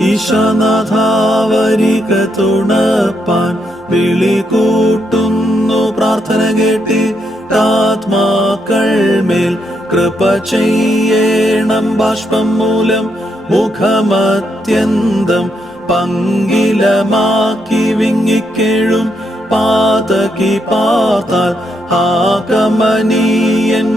ഈശാനാഥാവരിക തുണപ്പാൻ വിളി കൂട്ടുന്നു പ്രാർത്ഥന കേട്ടിട്ടാത്മാക്കൾ മേൽ കൃപ ചെയ്യേണം. ബാഷ്പം മൂലം മുഖമത്യന്തം പങ്കിലമാക്കി വിങ്ങിക്കേഴും. പാതകി പാർത്താൽ ആകമനീയൻ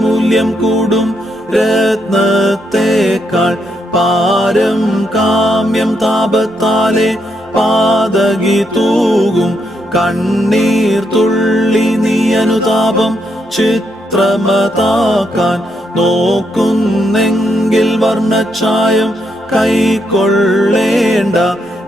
മൂല്യം കൂടും. രത്നത്തേക്കാൾ പാരം കാമ്യം താപത്താലെ പാതകി തൂകും. കണ്ണീർ തുള്ളി നീ അനുതാപം ചിത്രമതാക്കാൻ നോക്കുന്നെങ്കിൽ വർണച്ചായം കൈക്കൊള്ളേണ്ട.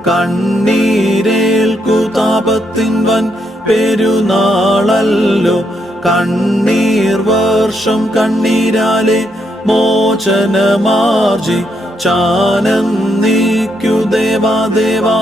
കണ്ണീരേൽക്കു താപത്തിൻ വൻ പെരുന്നാളല്ലോ കണ്ണീർ വർഷം കണ്ണീരാലെ മോചനമാർജി ചാനം നീക്കു ദേവാ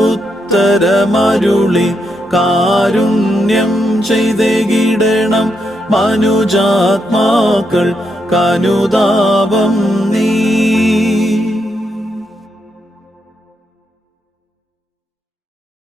ഉത്തരമരുളി കാരുണ്യം ചെയ്തേകിടണം മനുജാത്മാക്കൾ കനുതാപം